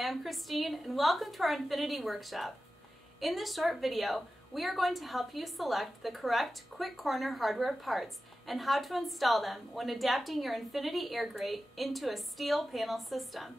I'm Christine and welcome to our Infinity Workshop. In this short video, we are going to help you select the correct quick corner hardware parts and how to install them when adapting your Infinity air grate into a steel panel system.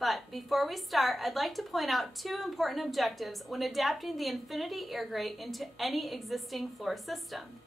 But before we start, I'd like to point out two important objectives when adapting the Infinity air grate into any existing floor system.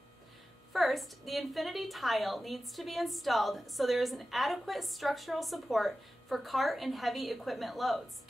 First, the Infinity tile needs to be installed so there is an adequate structural support for cart and heavy equipment loads.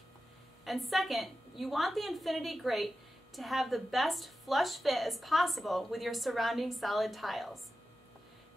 And second, you want the Infinity grate to have the best flush fit as possible with your surrounding solid tiles.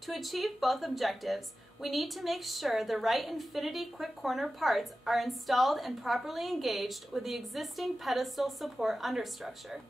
To achieve both objectives, we need to make sure the right Infinity Quick Corner parts are installed and properly engaged with the existing pedestal support understructure.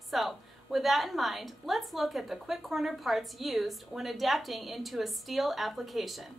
So, with that in mind, let's look at the Quick Corner parts used when adapting into a steel application.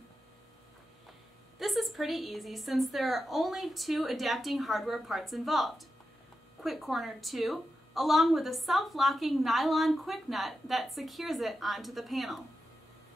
This is pretty easy since there are only two adapting hardware parts involved. Quick Corner 2, along with a self-locking nylon quick nut that secures it onto the panel.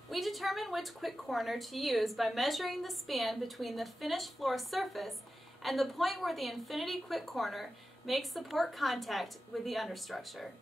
We determine which quick corner to use by measuring the span between the finished floor surface and the point where the Infinity Quick Corner makes support contact with the understructure.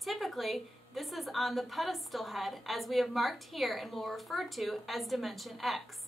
Typically, this is on the pedestal head as we have marked here and will refer to as dimension X.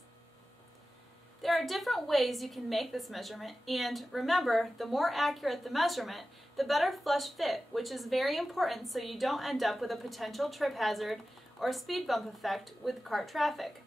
There are different ways you can make this measurement, and remember, the more accurate the measurement, the better flush fit, which is very important so you don't end up with a potential trip hazard or speed bump effect with cart traffic.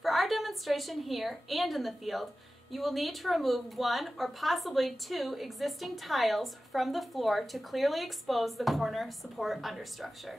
For our demonstration here and in the field, you will need to remove one or possibly two existing tiles from the floor to clearly expose the corner support understructure.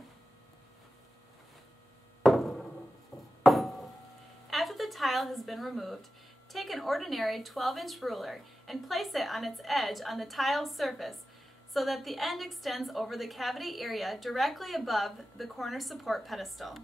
After the tile has been removed, take an ordinary 12-inch ruler and place it on its edge on the tile surface so that the end extends over the cavity area directly above the corner support pedestal.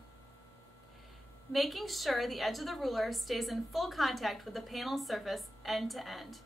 Making sure the edge of the ruler stays in full contact with the panel surface end to end.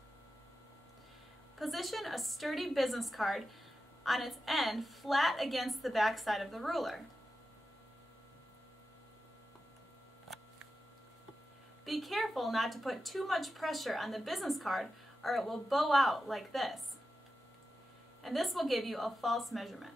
Position a sturdy business card on its end flat against the back side of the ruler. Be careful not to put too much pressure on the business card or it will bow out like this and this will give you a false measurement.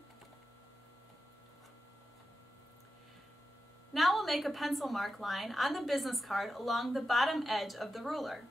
Now we'll make a pencil mark line on the business card along the bottom edge of the ruler.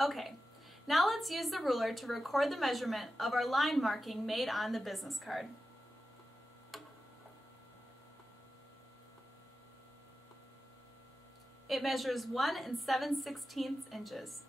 Okay, now let's use the ruler to record the measurement of our line marking made on the business card. It measures 1 and 7 16ths inches.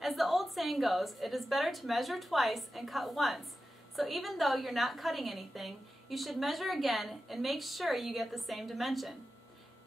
As the old saying goes, it is better to measure twice and cut once, so even though you're not cutting anything, you should measure again and make sure you get the same dimension.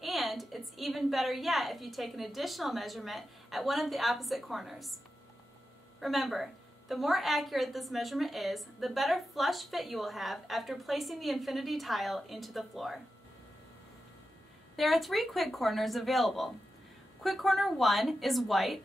And it's even better yet if you take an additional measurement at one of the opposite corners. Remember, the more accurate this measurement is, the better flush fit you will have after placing the infinity tile into the floor. There are three quick corners available. Quick corner 1 is white,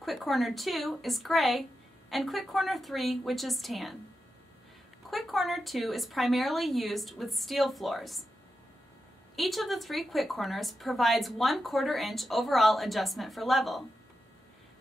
quick corner 2 is gray, and quick corner 3 which is tan. Quick corner 2 is primarily used with steel floors. Each of the three quick corners provides one quarter inch overall adjustment for level.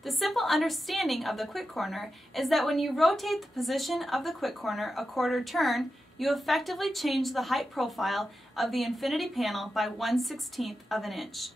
The simple understanding of the quick corner is that when you rotate the position of the quick corner a quarter turn, you effectively change the height profile of the infinity panel by 1 16th of an inch.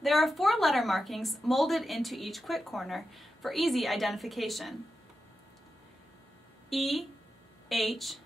There are four letter markings molded into each quick corner for easy identification. E, H,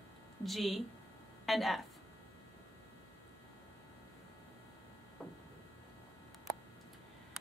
G, and F.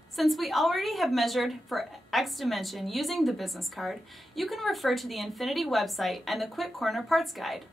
Since we already have measured for X dimension using the business card, you can refer to the Infinity website and the Quick Corner Parts Guide.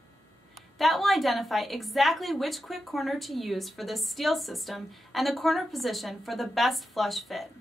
That will identify exactly which quick corner to use for this steel system and the corner position for the best flush fit.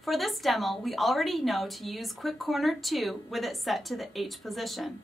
For this demo, we already know to use quick corner 2 with it set to the H position.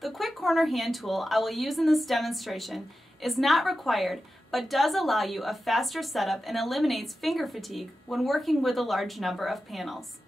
The quick corner hand tool I will use in this demonstration is not required but does allow you a faster setup and eliminates finger fatigue when working with a large number of panels.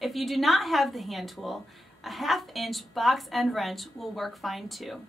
If you do not have the hand tool, A half inch box end wrench will work fine too.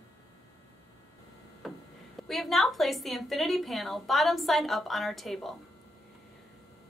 We have now placed the infinity panel bottom side up on our table.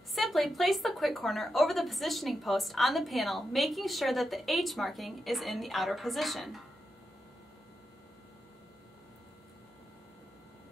Simply place the quick corner over the positioning post on the panel, making sure that the H marking is in the outer position.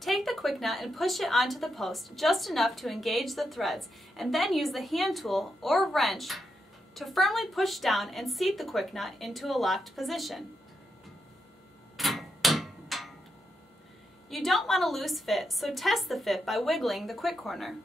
Take the quick nut and push it onto the post just enough to engage the threads and then use the hand tool or wrench to firmly push down and seat the quick nut into a locked position. You don't want a loose fit, so test the fit by wiggling the quick corner.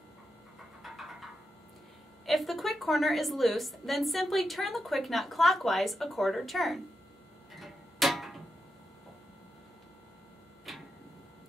If the quick corner is loose, then simply turn the quick nut clockwise a quarter turn.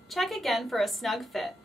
Check again for a snug fit.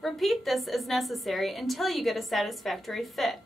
Repeat this as necessary until you get a satisfactory fit.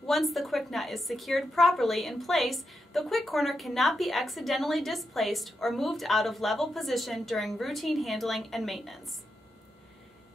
Once the quick nut is secured properly in place, the quick corner cannot be accidentally displaced or moved out of level position during routine handling and maintenance.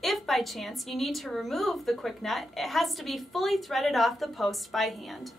If by chance you need to remove the quick nut, it has to be fully threaded off the post by hand.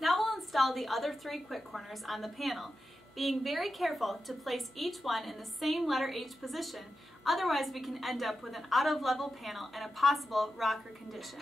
Now we'll install the other three quick corners on the panel, being very careful to place each one in the same letter H position, otherwise we can end up with an out of level panel and a possible rocker condition.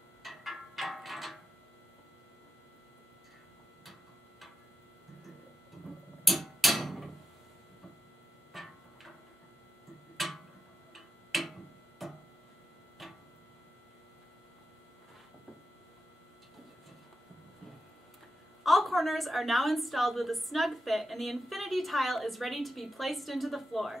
Corners are now installed with a snug fit and the infinity tile is ready to be placed into the floor.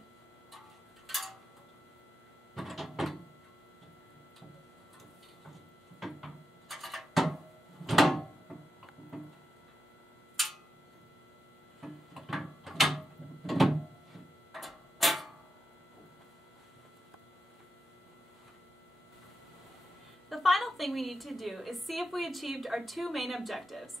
The final thing we need to do is see if we achieved our two main objectives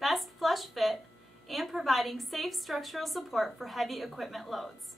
best flush fit, and providing safe structural support for heavy equipment loads.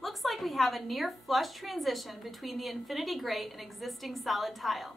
Looks like we have a near flush transition between the Infinity Grate and existing solid tile.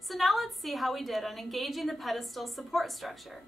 So now let's see how we did on engaging the pedestal support structure.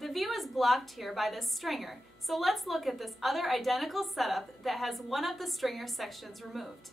The view is blocked here by this stringer, so let's look at this other identical setup that has one of the stringer sections removed.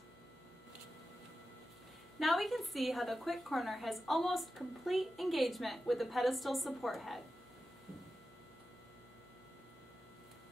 Now we can see how the quick corner has almost complete engagement with the pedestal support head.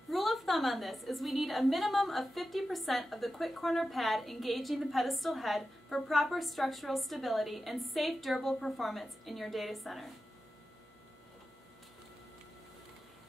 Rule of thumb on this is we need a minimum of 50% of the quick corner pad engaging the pedestal head for proper structural stability and safe durable performance in your data center.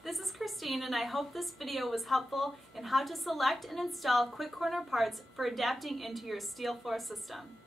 This is Christine and I hope this video was helpful in how to select and install quick corner parts for adapting into your steel floor system.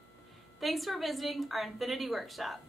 Thanks for visiting our Infinity Workshop.